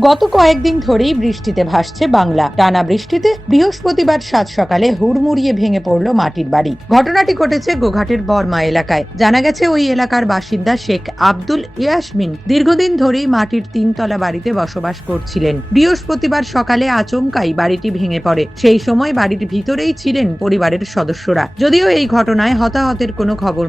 গত কয়েকদিন ধরেই বৃষ্টিতে ভাসছে বাংলা। টানা বৃষ্টিতে বৃহস্পতিবার সাত সকালে হুড়মুড়িয়ে ভেঙে পড়ল মাটির বাড়ি। ঘটনাটি ঘটেছে গোঘাটের বর্মা এলাকায়। জানা গেছে ওই এলাকার বাসিন্দা শেখ আব্দুল ইয়াসমিন দীর্ঘদিন ধরেই মাটির তিনতলা বাড়িতে বসবাস করছিলেন। বৃহস্পতিবার সকালে আচমকাই বাড়িটি ভেঙে পড়ে। সেই সময় বাড়ির ভিতরেই ছিলেন পরিবারের সদস্যরা। যদিও এই ঘটনায় হতাহতের কোনো খবর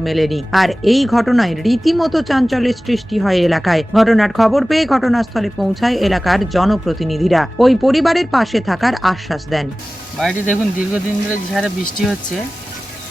মেলেনি। আর এই ঘটনায় রীতিমতো চাঞ্চল্যের সৃষ্টি হয় এলাকায়। ঘটনার খবর পেয়ে ঘটনাস্থলে পৌঁছায় এলাকার জনপ্রতিনিধিরা ওই পরিবারের পাশে থাকার আশ্বাস দেন। বাড়িটি দেখুন, দীর্ঘদিন ধরে যে বৃষ্টি হচ্ছে,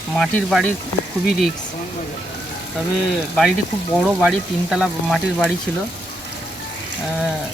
মাটির খুব- খুবই রিক্স তবে বাড়িটি খুব বড় বাড়ি, তিনতলা মাটির বাড়ি ছিল।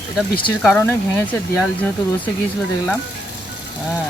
এটা বৃষ্টির কারণে ভেঙেছে। দেয়াল যেহেতু রসে গিয়েছিল দেখলাম।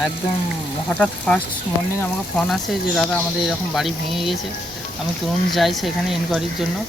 একদম হঠাৎ ফার্স্ট মর্নিং আমাকে ফোন আসে যে, দাদা, আমাদের এরকম বাড়ি ভেঙে গেছে। আমি তরুণ যাই সেখানে ইনকোয়ারির জন্য।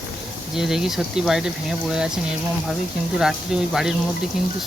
যে দেখি সত্যি বাড়িটা ভেঙে পড়ে গেছে নির্মমভাবে, কিন্তু রাত্রে ওই বাড়ির মধ্যে কিন্তু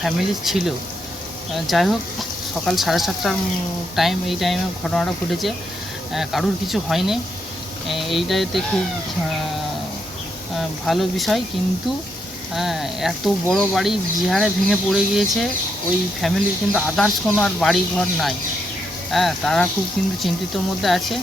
ফ্যামিলি ছিল। যাই হোক, সকাল সাড়ে সাতটার টাইম এই টাইমে ঘটনাটা ঘটেছে। কারোর কিছু হয়নি। এইটাতে খুব ভালো বিষয়, কিন্তু এত বড় বাড়ি যে ভেঙে পড়ে গিয়েছে, ওই ফ্যামিলির কিন্তু আদার্স কোনো আর বাড়ি ঘর নাই। হ্যাঁ তারা খুব কিন্তু চিন্তিতর মধ্যে আছে।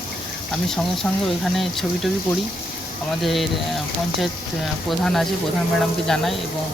আমি সঙ্গে সঙ্গে ওইখানে ছবি টবি করি। আমাদের পঞ্চায়েত প্রধান আছে প্রধান ম্যাডামকে জানাই এবং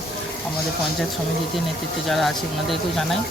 আমাদের পঞ্চায়েত সমিতিতে নেতৃত্বে যারা আছে ওনাদেরকেও জানাই।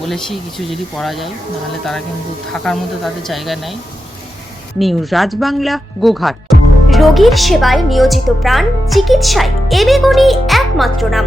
বলেছি কিছু যদি করা যায় নাহলে তারা কিন্তু থাকার মতো তাদের জায়গা নেই। নিউজ রাজবাংলা গোঘাট। রোগীর সেবায় নিয়োজিত প্রাণ চিকিৎসায় এবেগুনি একমাত্র নাম।